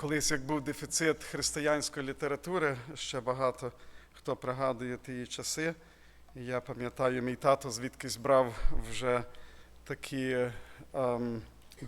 колись як був дефіцит християнської літератури, ще багато хто пригадує ті часи. І я пам'ятаю, мій тато звідкись брав вже такі ем,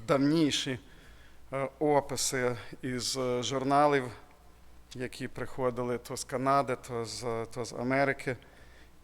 давніші е, описи із журналів, які приходили то з Канади, то з, то з Америки.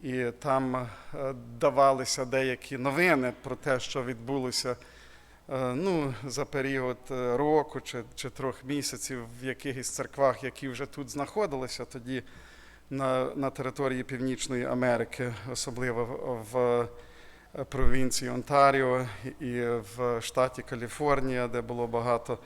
І там е, давалися деякі новини про те, що відбулося ну, за період е, року чи, чи трьох місяців в якихось церквах, які вже тут знаходилися тоді на, на території Північної Америки, особливо в, е, провінції Онтаріо і в штаті Каліфорнія, де було багато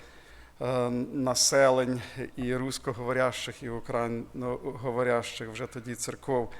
е, населень і русскоговорящих, і україноговорящих вже тоді церков.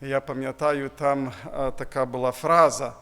Я пам'ятаю, там е, така була фраза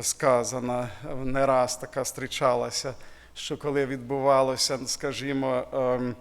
сказана, не раз така зустрічалася, що коли відбувалося, скажімо, ем,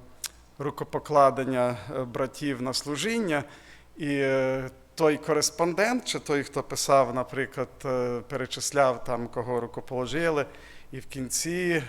рукопокладення е, братів на служіння, і е, той кореспондент, чи той, хто писав, наприклад, е, перечисляв там, кого рукоположили, і в кінці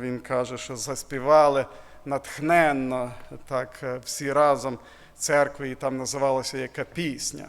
він каже, що заспівали натхненно, так всі разом церкви, і там називалася яка пісня.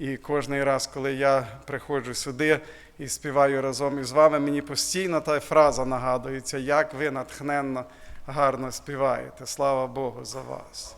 І кожен раз, коли я приходжу сюди і співаю разом із вами, мені постійно та фраза нагадується, як ви натхненно гарно співаєте. Слава Богу за вас.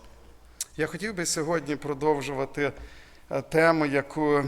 Я хотів би сьогодні продовжувати е, тему, яку,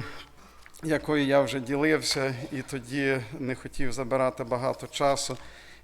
якою я вже ділився, і тоді не хотів забирати багато часу.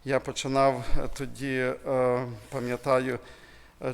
Я починав е, тоді, е, пам'ятаю,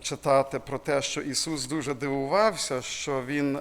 читати про те, що Ісус дуже дивувався, що Він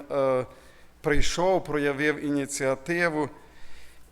прийшов, проявив ініціативу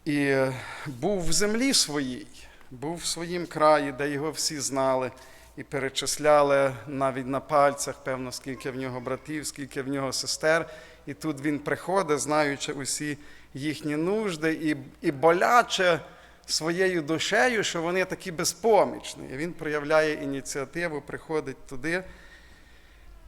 і е, був в землі своїй, був в своїм краї, де його всі знали, і перечисляли навіть на пальцях, певно, скільки в нього братів, скільки в нього сестер. І тут він приходить, знаючи усі їхні нужди, і, і боляче своєю душею, що вони такі безпомічні. І він проявляє ініціативу, приходить туди.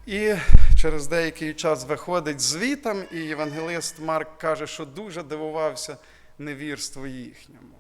І через деякий час виходить звітом, і євангелист Марк каже, що дуже дивувався невірству їхньому.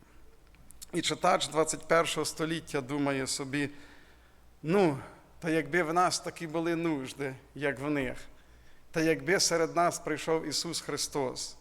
І читач 21 століття думає собі: ну, та якби в нас такі були нужди, як в них, та якби серед нас прийшов Ісус Христос,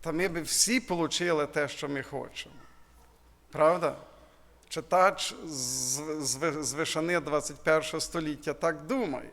та ми б всі отримали те, що ми хочемо. Правда? Читач з, з вишини 21 століття так думає.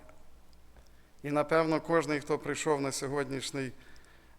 І напевно кожен, хто прийшов на сьогоднішній,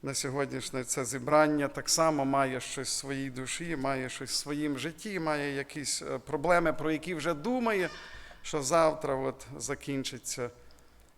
на сьогоднішнє це зібрання, так само має щось в своїй душі, має щось в своїм житті, має якісь е, проблеми, про які вже думає, що завтра от закінчиться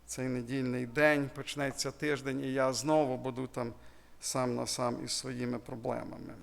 цей недільний день, почнеться тиждень, і я знову буду там сам на сам із своїми проблемами.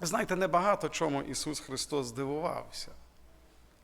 Знаєте, небагато чому Ісус Христос здивувався.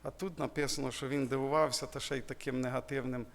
А тут написано, що Він дивувався та ще й таким негативним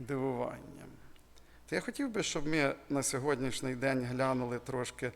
дивуванням. То я хотів би, щоб ми на сьогоднішній день глянули трошки,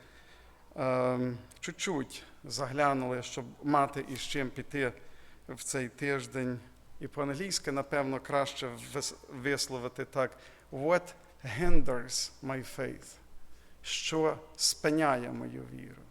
е, чуть-чуть заглянули, щоб мати із чим піти в цей тиждень. І по-англійськи, напевно, краще висловити так: What hinders my faith? Що спиняє мою віру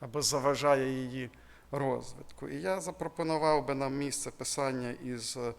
або заважає її розвитку. І я запропонував би нам місце писання із е,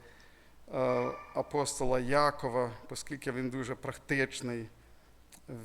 апостола Якова, оскільки він дуже практичний,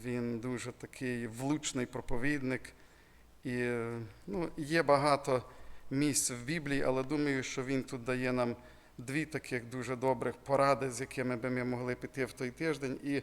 він дуже такий влучний проповідник. І е, ну, є багато місць в Біблії, але думаю, що він тут дає нам дві таких дуже добрих поради, з якими би ми могли піти в той тиждень. І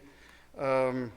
ем,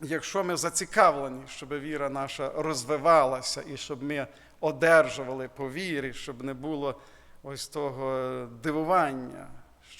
якщо ми зацікавлені, щоб віра наша розвивалася і щоб ми одержували по вірі, щоб не було ось того дивування,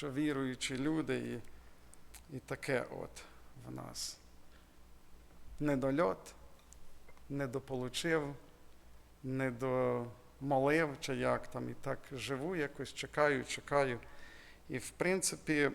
що віруючі люди і, і таке от в нас. Недольот, недополучив, недомолив, чи як там, і так живу якось, чекаю, чекаю. І в принципі,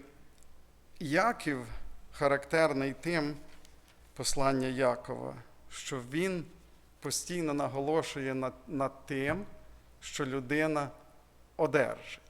Яків характерний тим, послання Якова, що він постійно наголошує над, над тим, що людина одержить.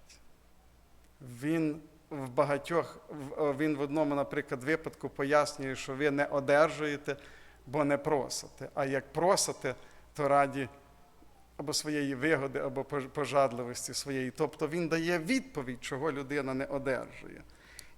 Він в багатьох, він в одному, наприклад, випадку пояснює, що ви не одержуєте, бо не просите. А як просите, то раді або своєї вигоди, або пожадливості своєї. Тобто він дає відповідь, чого людина не одержує.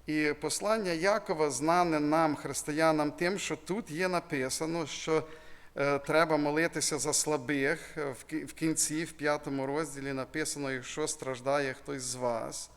І послання Якова знане нам, християнам, тим, що тут є написано, що е, треба молитися за слабих. Е, В в кінці, в п'ятому розділі написано, якщо страждає хтось з вас,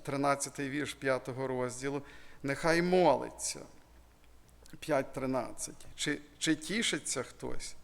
13 вірш 5 розділу, нехай молиться. 5.13. Чи, чи тішиться хтось?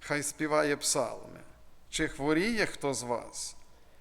Хай співає псалми. Чи хворіє хто з вас?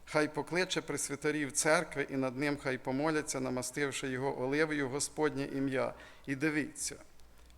Хай покличе пресвітерів церкви і над ним хай помоляться, намастивши його оливою Господнє ім'я. І дивіться,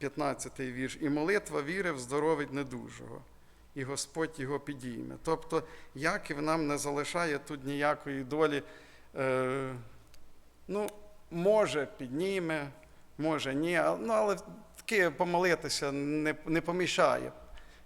15-й вірш. І молитва віри вздоровить недужого, і Господь його підійме. Тобто, Яків нам не залишає тут ніякої долі. Е, ну, може, підніме, може, ні. Ну, але таки помолитися не, не помішає.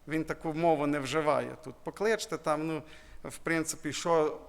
Він таку мову не вживає тут. Покличте там, ну, в принципі, що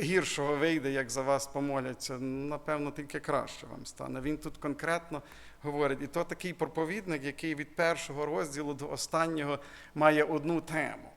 гіршого вийде, як за вас помоляться, напевно, тільки краще вам стане. Він тут конкретно говорить. І то такий проповідник, який від першого розділу до останнього має одну тему.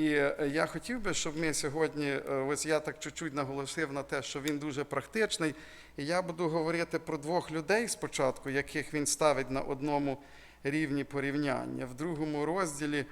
І е, я хотів би, щоб ми сьогодні, е, ось я так чуть-чуть наголосив на те, що він дуже практичний. І я буду говорити про двох людей спочатку, яких він ставить на одному рівні порівняння. В другому розділі,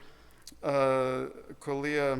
е, коли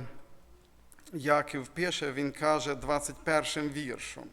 Яків пише, він каже 21 віршом.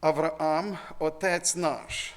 Авраам, отець наш,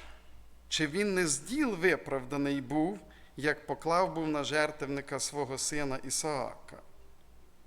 чи він не з діл виправданий був, як поклав був на жертвенника свого сина Ісаака?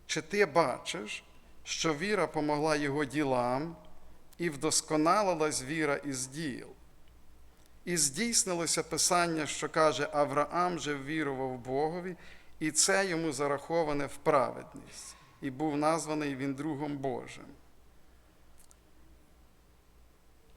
Чи ти бачиш, що віра помогла його ділам, і вдосконалилась віра із діл? І здійснилося Писання, що каже, Авраам же ввірував Богові, і це йому зараховане в праведність, і був названий він другом Божим.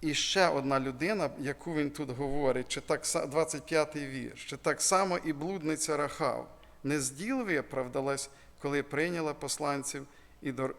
І ще одна людина, яку він тут говорить, чи так, са- 25-й вірш, чи так само і блудниця Рахав, не з діл виправдалась, коли прийняла посланців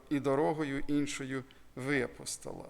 і дорогою іншою випустила.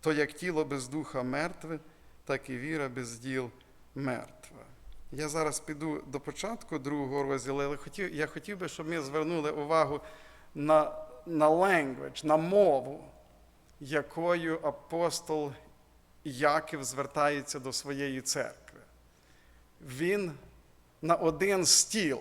То як тіло без духа мертве, так і віра без діл мертва. Я зараз піду до початку другого розділу, але хотів, я хотів би, щоб ми звернули увагу на, на language, на мову, якою апостол Яків звертається до своєї церкви. Він на один стіл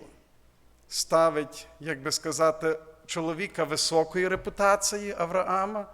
ставить, як би сказати, чоловіка високої репутації Авраама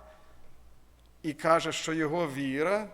і каже, що його віра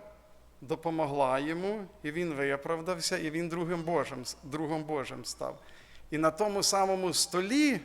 допомогла йому, і він виправдався, і він другим Божим, другом Божим став. І на тому самому столі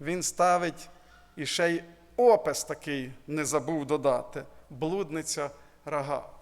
він ставить і ще й опис такий не забув додати блудниця Рагав.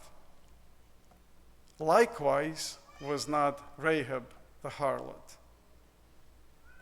Likewise was not Rahab the harlot.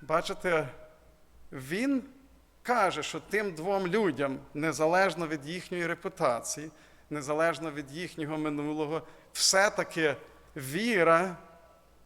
Бачите, він каже, що тим двом людям, незалежно від їхньої репутації, незалежно від їхнього минулого, все-таки віра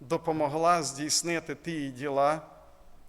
допомогла здійснити ті діла,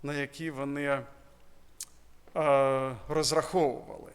на які вони розраховували.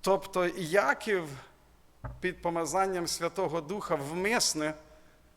Тобто Яків під помазанням Святого Духа вмисне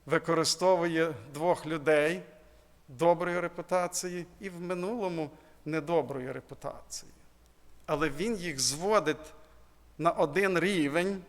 використовує двох людей доброї репутації і в минулому недоброї репутації. Але він їх зводить на один рівень,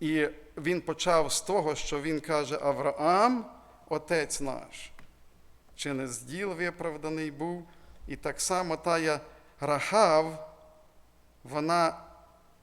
і він почав з того, що він каже: Авраам, отець наш, чи не з діл виправданий був, і так само тая Рахав, вона,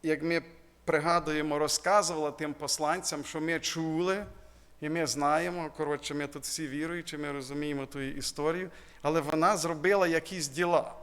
як ми пригадуємо, розказувала тим посланцям, що ми чули, і ми знаємо, коротше, ми тут всі віруючі, ми розуміємо ту історію, але вона зробила якісь діла.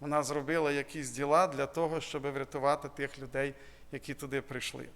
Вона зробила якісь діла для того, щоб врятувати тих людей, які туди прийшли.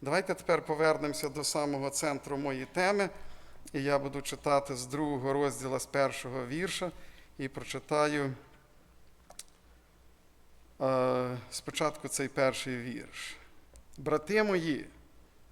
Давайте тепер повернемося до самого центру моєї теми. І я буду читати з другого розділу, з першого вірша, і прочитаю е, спочатку цей перший вірш. Брати мої,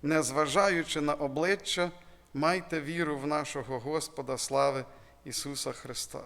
незважаючи на обличчя, майте віру в нашого Господа слави Ісуса Христа.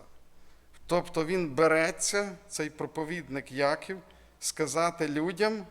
Тобто Він береться, цей проповідник Яків, сказати людям,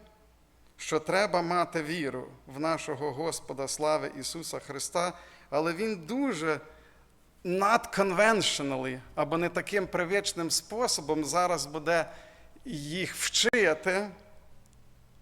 що треба мати віру в нашого Господа слави Ісуса Христа, але Він дуже conventionally, або не таким привичним способом зараз буде їх вчити,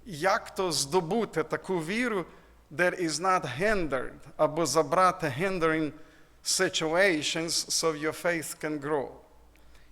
як то здобути таку віру, that is not hindered, або забрати hindering situations so your faith can grow.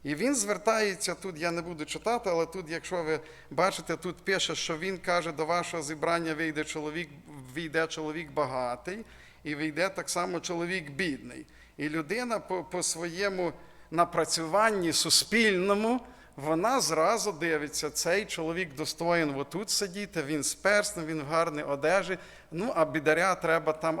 І він звертається тут, я не буду читати, але тут, якщо ви бачите, тут пише, що він каже, до вашого зібрання вийде чоловік, війде чоловік багатий, і вийде так само чоловік бідний. І людина по, по своєму напрацюванні суспільному, вона зразу дивиться, цей чоловік достоїн отут сидіти, він з перснем, він в гарній одежі. Ну, а бідаря треба там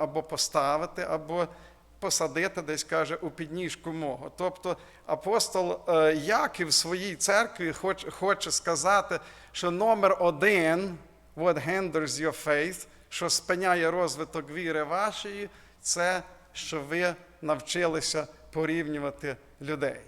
або поставити, або посадити десь каже у підніжку мого. Тобто апостол е, Яків в своїй церкві хоч, хоче сказати, що номер один, what hinders your faith, що спиняє розвиток віри вашої, це що ви навчилися порівнювати людей.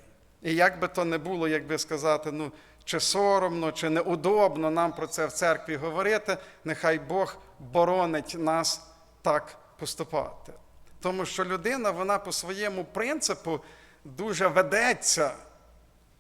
І як би то не було, якби сказати, ну, чи соромно, чи неудобно нам про це в церкві говорити, нехай Бог боронить нас так поступати. Тому що людина, вона по своєму принципу дуже ведеться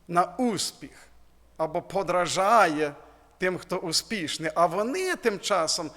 на успіх або подражає тим, хто успішний. А вони тим часом,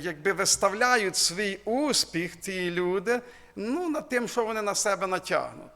якби виставляють свій успіх, ці люди, ну, над тим, що вони на себе натягнуть.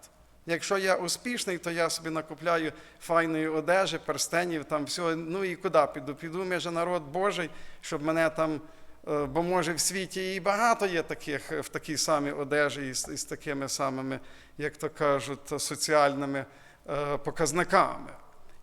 Якщо я успішний, то я собі накупляю файної одежі, перстенів, там все. Ну і куди піду? Піду між народ Божий, щоб мене там. е, Бо може в світі і багато є таких е, в такій самій одежі із, із такими самими, як то кажуть, соціальними е, показниками.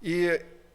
І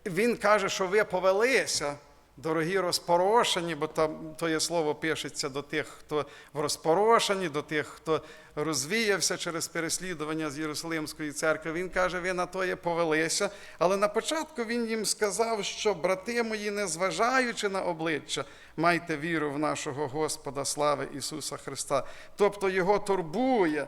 він каже, що ви повелися, дорогі розпорошені, бо там тоє слово пишеться до тих, хто в розпорошенні, до тих, хто розвіявся через переслідування з Єрусалимської церкви. Він каже, ви на тоє повелися. Але на початку він їм сказав, що брати мої, незважаючи на обличчя, майте віру в нашого Господа, слави Ісуса Христа. Тобто його турбує,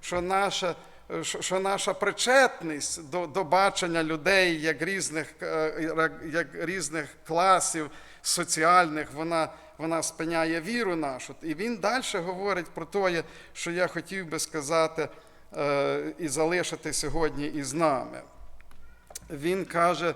що наша що що наша причетність до, до бачення людей як різних, е, як різних класів соціальних, вона, вона спиняє віру нашу. І він далі говорить про те, що я хотів би сказати е, і залишити сьогодні із нами. Він каже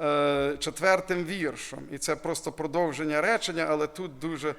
е, четвертим віршом, і це просто продовження речення, але тут дуже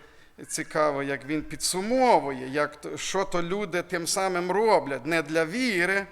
цікаво, як він підсумовує, як що то люди тим самим роблять не для віри,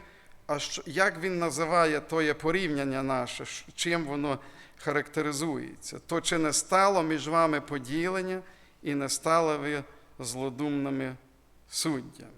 а що, як він називає тоє порівняння наше, чим воно характеризується. То чи не стало між вами поділення і не стали ви злодумними суддями?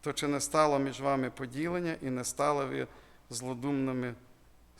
То чи не стало між вами поділення і не стали ви злодумними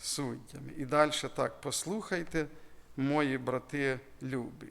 суддями? І далі так, послухайте, мої брати любі.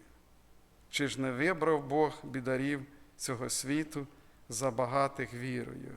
Чи ж не вибрав Бог бідарів цього світу за багатих вірою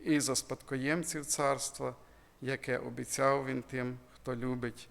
і за спадкоємців царства, яке обіцяв він тим, хто любить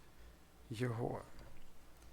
Його?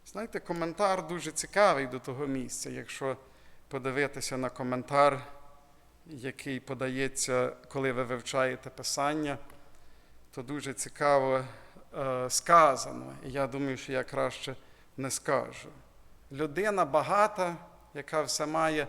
Знаєте, коментар дуже цікавий до того місця, якщо подивитися на коментар, який подається, коли ви вивчаєте Писання, то дуже цікаво е, сказано. І я думаю, що я краще не скажу людина багата, яка все має,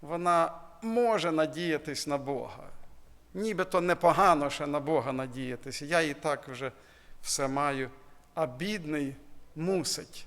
вона може надіятись на Бога. Нібито непогано ще на Бога надіятися. Я і так вже все маю. А бідний мусить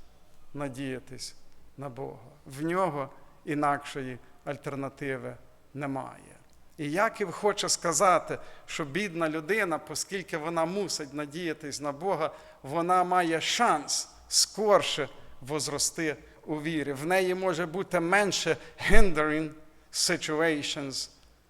надіятись на Бога. В нього інакшої альтернативи немає. І Яків хоче сказати, що бідна людина, оскільки вона мусить надіятись на Бога, вона має шанс скорше возрости у вірі. В неї може бути менше hindering situations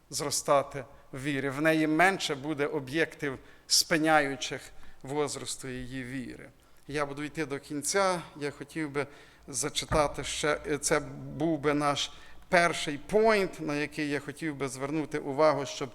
зростати в вірі. В неї менше буде об'єктів спиняючих возрасту її віри. Я буду йти до кінця. Я хотів би зачитати ще, це був би наш перший пойнт, на який я хотів би звернути увагу, щоб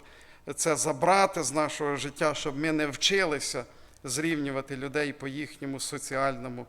це забрати з нашого життя, щоб ми не вчилися зрівнювати людей по їхньому соціальному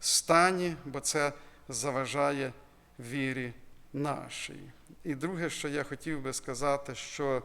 стані, бо це заважає вірі нашій. І друге, що я хотів би сказати, що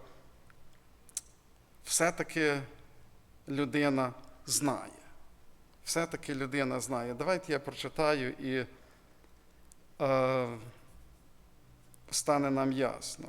все-таки людина знає. Все-таки людина знає. Давайте я прочитаю і е, стане нам ясно.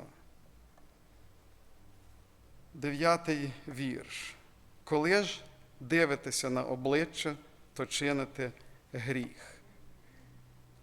дев'ятий вірш. Коли ж дивитеся на обличчя, то чините гріх.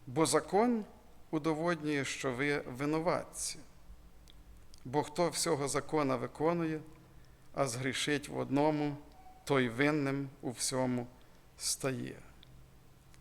Бо закон удоводнює, що ви винуватці. Бо хто всього закона виконує, а згрішить в одному, той винним у всьому стає.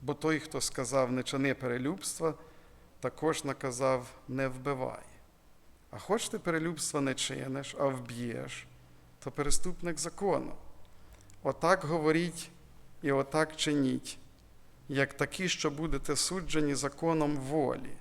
Бо той, хто сказав не чини перелюбства, також наказав не вбивай. А хоч ти перелюбства не чиниш, а вб'єш, то переступник закону. Отак говоріть і отак чиніть, як такі, що будете суджені законом волі.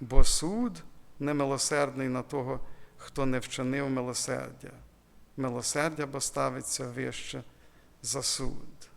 Бо суд немилосердний на того, хто не вчинив милосердя. Милосердя бо ставиться вище за суд.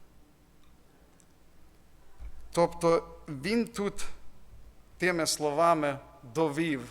Тобто він тут тими словами довів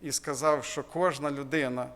і сказав, що кожна людина,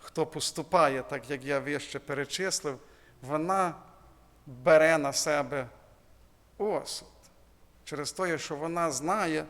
хто поступає, так як я вище перечислив, вона бере на себе осуд. Через те, що вона знає,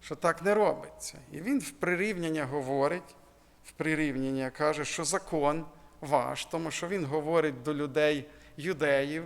що так не робиться. І він в прирівняння говорить, в прирівняння каже, що закон ваш, тому що він говорить до людей, юдеїв,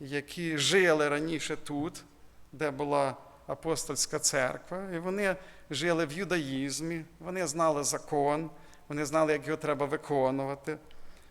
які жили раніше тут, де була апостольська церква, і вони жили в юдаїзмі, вони знали закон, вони знали, як його треба виконувати.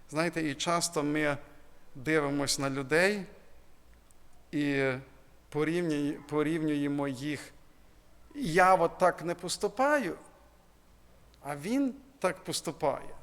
Знаєте, і часто ми дивимося на людей і порівнюємо їх. Я от так не поступаю, а він так поступає.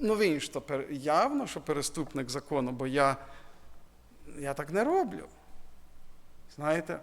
Ну, він ж то явно, що переступник закону, бо я, я так не роблю. Знаєте?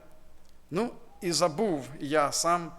Ну, і забув я сам,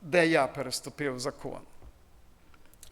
де я переступив закон.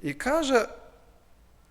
І каже,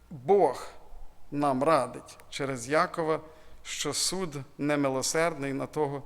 Бог нам радить через Якова, що суд немилосердний на того,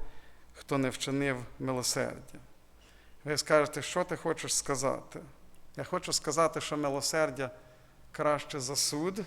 хто не вчинив милосердя. Ви скажете, що ти хочеш сказати? Я хочу сказати, що милосердя краще за суд,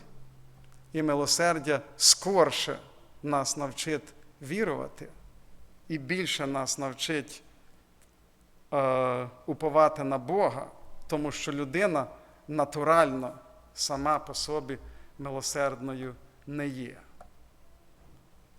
і милосердя скорше нас навчить вірувати, і більше нас навчить е, уповати на Бога, тому що людина натурально сама по собі милосердною не є.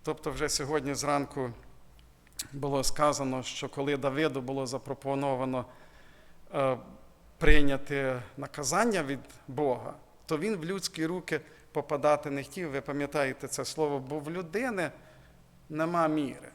Тобто, вже сьогодні зранку було сказано, що коли Давиду було запропоновано е, прийняти наказання від Бога, то він в людські руки попадати не хотів. Ви пам'ятаєте це слово, бо в людини нема міри.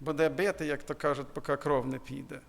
Буде бити, як то кажуть, поки кров не піде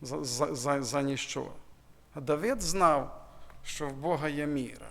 за, за, за, за ніщо. А Давид знав, що в Бога є міра.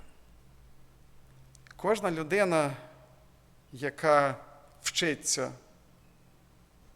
Кожна людина, яка вчиться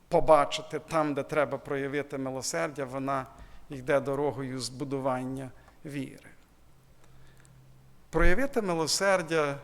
побачити там, де треба проявити милосердя, вона йде дорогою збудування віри. Проявити милосердя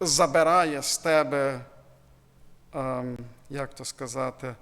забирає з тебе, ем, як то сказати,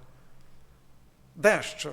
дещо.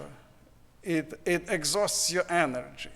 It, it exhausts your energy.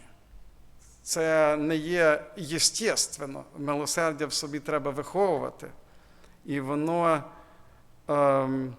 Це не є єстественно. Милосердя в собі треба виховувати. І воно ем,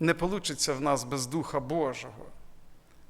не вийде в нас без Духа Божого,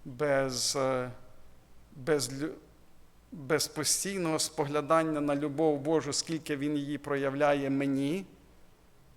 без, без, без постійного споглядання на любов Божу, скільки Він її проявляє мені,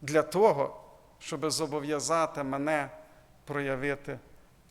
для того, щоб зобов'язати мене проявити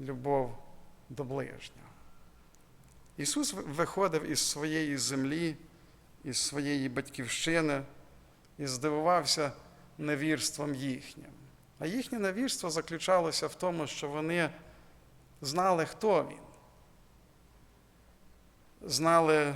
любов до ближнього. Ісус виходив із своєї землі, із своєї батьківщини і здивувався невірством їхнім. А їхнє невірство заключалося в тому, що вони знали, хто він, знали,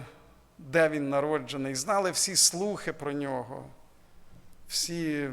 де він народжений, знали всі слухи про нього, всі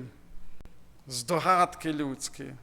здогадки людські.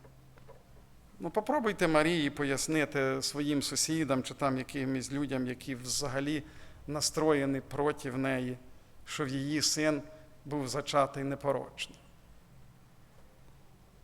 Ну, попробуйте Марії пояснити своїм сусідам чи там якимось людям, які взагалі настроєні проти неї, що її син був зачатий непорочно.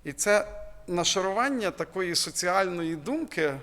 І це нашарування такої соціальної думки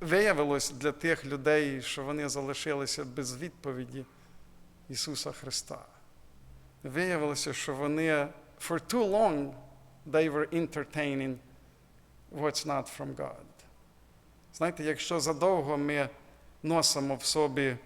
виявилось для тих людей, що вони залишилися без відповіді Ісуса Христа. Виявилося, що вони for too long they were entertaining what's not from God. Знаєте, якщо задовго ми носимо в собі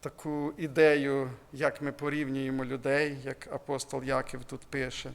таку ідею, як ми порівнюємо людей, як апостол Яків тут пише.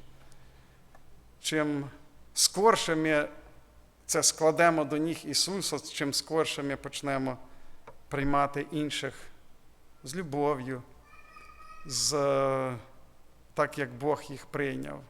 Чим скорше ми це складемо до ніг Ісуса, чим скорше ми почнемо приймати інших з любов'ю, з так, як Бог їх прийняв.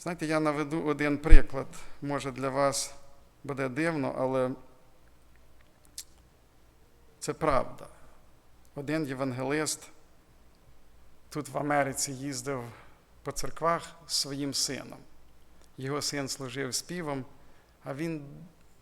Знаєте, я наведу один приклад. Може для вас буде дивно, але це правда. Один євангелист тут в Америці їздив по церквах з своїм сином. Його син служив співом, а він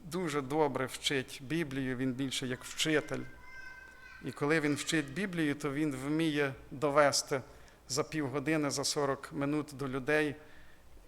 дуже добре вчить Біблію, він більше як вчитель. І коли він вчить Біблію, то він вміє довести за півгодини, за 40 минут до людей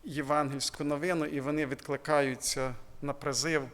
євангельську новину, і вони відкликаються на призив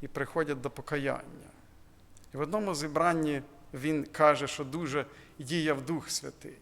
і приходять до покаяння. І в одному зібранні він каже, що дуже діяв Дух Святий.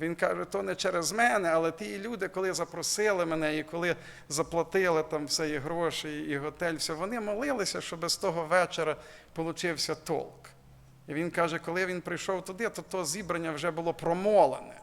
Він каже, то не через мене, але ті люди, коли запросили мене і коли заплатили там все і гроші, і готель, все, вони молилися, щоб з того вечора получився толк. І він каже, коли він прийшов туди, то то зібрання вже було промолене.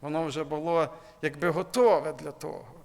Воно вже було якби готове для того.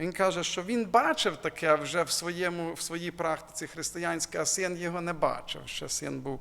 Він каже, що він бачив таке вже в, своєму, в своїй практиці християнській, а син його не бачив. Ще син був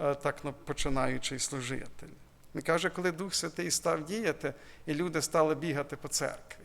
е, так ну, починаючий служитель. Він каже, коли Дух Святий став діяти, і люди стали бігати по церкві.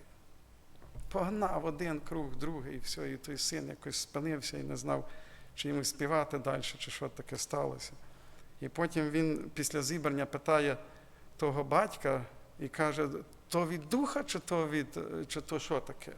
Погнав один круг, другий, і все, і той син якось спинився і не знав, чи йому співати далі, чи що таке сталося. І потім він після зібрання питає того батька і каже, то від духа, чи то від чи то що таке?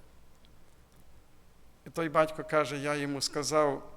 І той батько каже, я йому сказав,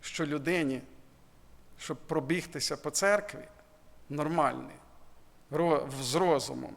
що людині, щоб пробігтися по церкві, нормальний, з розумом,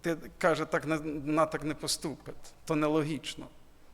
ти каже, так вона так не поступить, то нелогічно,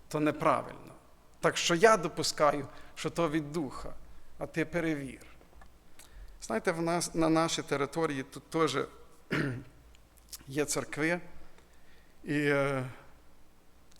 то неправильно. Так що я допускаю, що то від духа, а ти перевір. Знаєте, в нас, на нашій території тут теж є церкви. І е,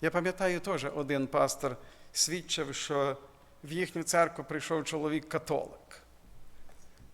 я пам'ятаю теж один пастор свідчив, що в їхню церкву прийшов чоловік католик.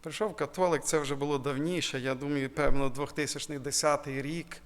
Прийшов католик, це вже було давніше, я думаю, певно, 2010 рік,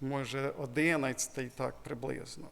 може 11 так приблизно.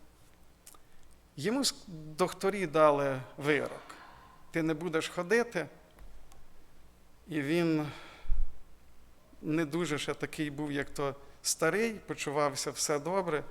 Йому докторі дали вирок. Ти не будеш ходити, і він не дуже ще такий був, як то старий, почувався все добре.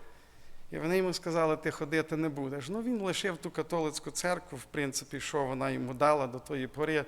І вони йому сказали, ти ходити не будеш. Ну, він лишив ту католицьку церкву, в принципі, що вона йому дала до тої пори,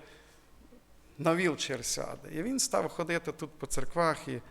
на вілчер сяде. І він став ходити тут по церквах, і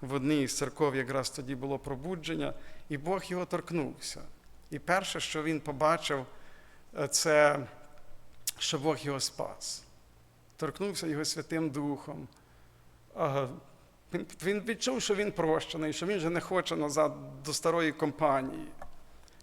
в одній з церков якраз тоді було пробудження, і Бог його торкнувся. І перше, що він побачив, це що Бог його спас. Торкнувся його Святим Духом. Він відчув, що він прощений, що він вже не хоче назад до старої компанії.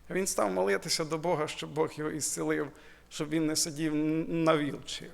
Він став молитися до Бога, щоб Бог його ісцелив, щоб він не сидів на вілчі.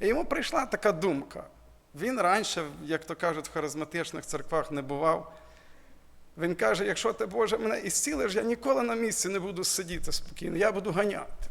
І йому прийшла така думка. Він раніше, як то кажуть, в харизматичних церквах не бував. Він каже: якщо ти, Боже, мене ісцілиш, я ніколи на місці не буду сидіти спокійно, я буду ганяти.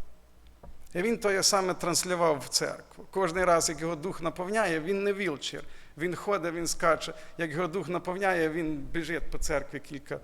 І він то саме транслював в церкву. Кожний раз, як його дух наповняє, він не вілчер. Він ходить, він скаче. Як його дух наповняє, він біжить по церкві кілька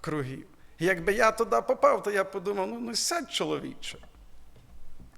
кругів. І якби я туди попав, то я подумав, ну, ну сядь чоловіче.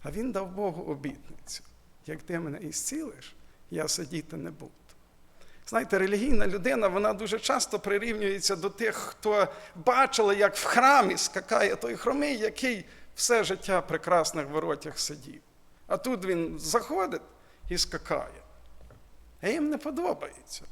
А він дав Богу обітницю. Як ти мене ісцілиш, я сидіти не буду. Знаєте, релігійна людина, вона дуже часто прирівнюється до тих, хто бачила, як в храмі скакає той хромий, який все життя в прекрасних воротях сидів. А тут він заходить і скакає. А їм не подобається.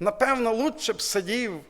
Напевно, лучше б сидів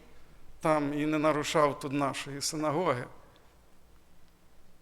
там і не нарушав тут нашої синагоги.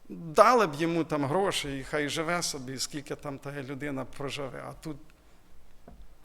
Дали б йому там гроші, і хай живе собі, скільки там та людина проживе. А тут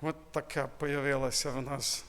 от така появилася в нас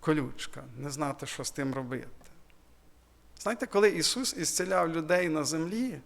колючка, не знати, що з тим робити. Знаєте, коли Ісус ісціляв людей на землі,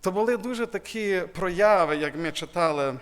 то були дуже такі прояви, як ми читали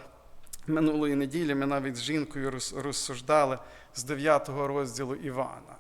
минулої неділі, ми навіть з жінкою розсуждали з 9 розділу Івана.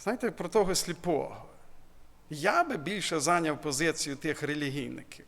Знаєте, про того сліпого. Я би більше зайняв позицію тих релігійників.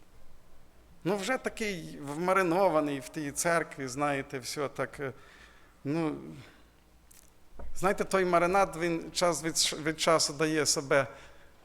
Ну, вже такий вмаринований в тій церкві, знаєте, все так. е, Ну, знаєте, той маринад він час від, від часу дає себе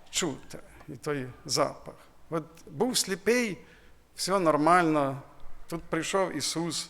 чути, і той запах. От був сліпий, все нормально. Тут прийшов Ісус,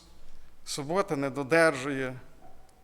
субота не додержує,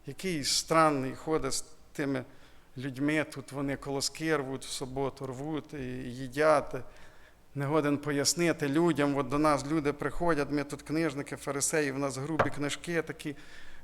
якийсь странний ходить з тими людьми, тут вони колоски рвуть в суботу, рвуть і їдять. Не годен пояснити людям, от до нас люди приходять, ми тут книжники, фарисеї, в нас грубі книжки такі,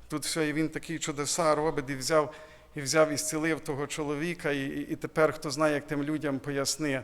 тут все, і він такі чудеса робить, і взяв, і взяв і зцілив того чоловіка, і, і тепер хто знає, як тим людям поясни.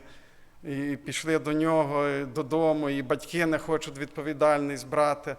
І пішли до нього додому, і батьки не хочуть відповідальність брати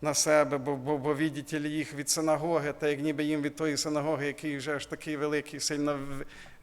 на себе, бо, бо, бо видите їх від синагоги, та як ніби їм від тої синагоги, який вже ж такий великий сильно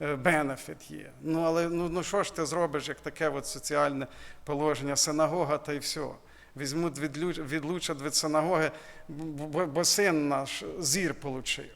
е, бенефіт є. Ну але ну, ну що ж ти зробиш, як таке от соціальне положення, синагога та й все. Візьмуть, відлучать від синагоги, бо, бо син наш зір получив.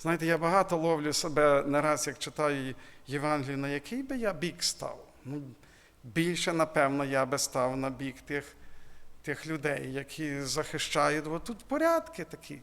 Знаєте, я багато ловлю себе не раз, як читаю Євангелію, на який би я бік став. Ну, більше, напевно, я би став на бік тих, тих людей, які захищають. Бо тут порядки такі.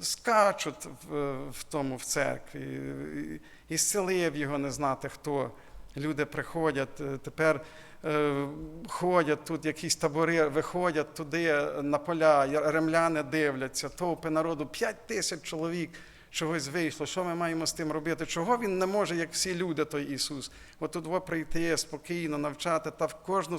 Скачуть в, в тому в церкві, і зцілив його не знати хто. Люди приходять, е, тепер е, ходять тут, якісь табори, виходять туди на поля, ремляни дивляться, товпи народу, п'ять тисяч чоловік чогось вийшло. Що ми маємо з тим робити? Чого він не може, як всі люди, той Ісус? От тут прийти спокійно, навчати, та в кожну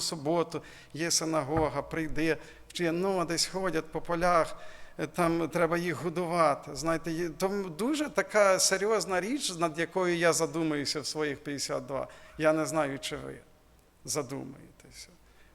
суботу є синагога, прийди, вчи, ну, десь ходять по полях. е, Там треба їх годувати. Знаєте, є- то дуже така серйозна річ, над якою я задумуюся в своїх 52. Я не знаю, чи ви задумаєтеся.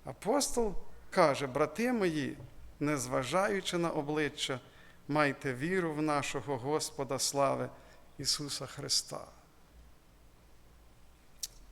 Апостол каже, брати мої, незважаючи на обличчя, майте віру в нашого Господа слави Ісуса Христа.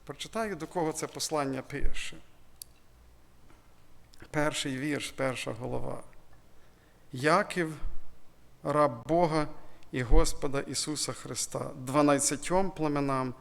Прочитаю, до кого це послання пише. Перший вірш, перша голова. Яків, раб Бога і Господа Ісуса Христа, дванадцятьом племенам,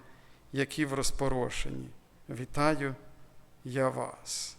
які в розпорошенні. Вітаю я вас.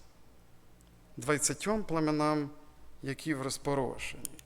Двадцятьом племенам, які в розпорошенні.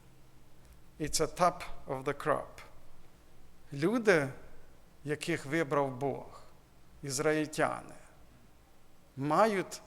It's a top of the crop. Люди, яких вибрав Бог, ізраїльтяни, мають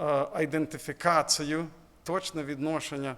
е, ідентифікацію, точне відношення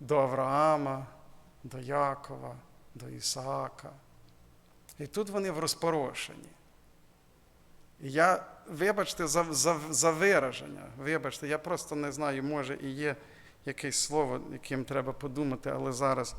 до Авраама, до Якова, до Ісаака. І тут вони в розпорошенні. І я, вибачте, за, за, за вираження, вибачте, я просто не знаю, може і є якесь слово, яким треба подумати, але зараз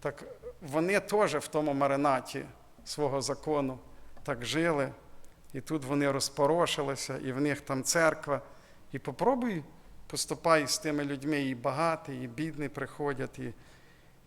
так вони теж в тому маринаті свого закону так жили, і тут вони розпорошилися, і в них там церква. І попробуй поступай з тими людьми, і багаті, і бідні приходять, і,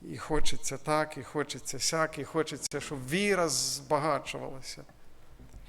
і хочеться так, і хочеться сяк, і хочеться, щоб віра збагачувалася.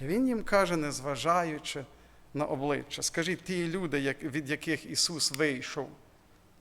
І він їм каже, незважаючи на обличчя. Скажіть, ті люди, від яких Ісус вийшов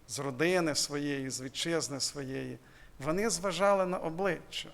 з родини своєї, з вітчизни своєї, вони зважали на обличчя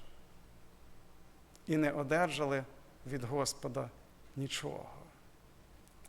і не одержали від Господа нічого.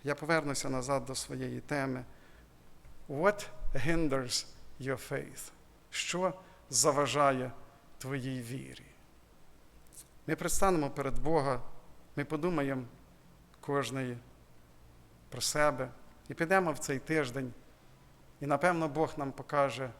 Я повернуся назад до своєї теми. What hinders your faith? Що заважає твоїй вірі? Ми предстанемо перед Бога, ми подумаємо кожний про себе і підемо в цей тиждень. І напевно Бог нам покаже,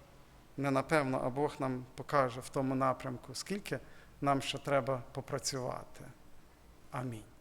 не напевно, а Бог нам покаже в тому напрямку, скільки нам ще треба попрацювати. Амінь.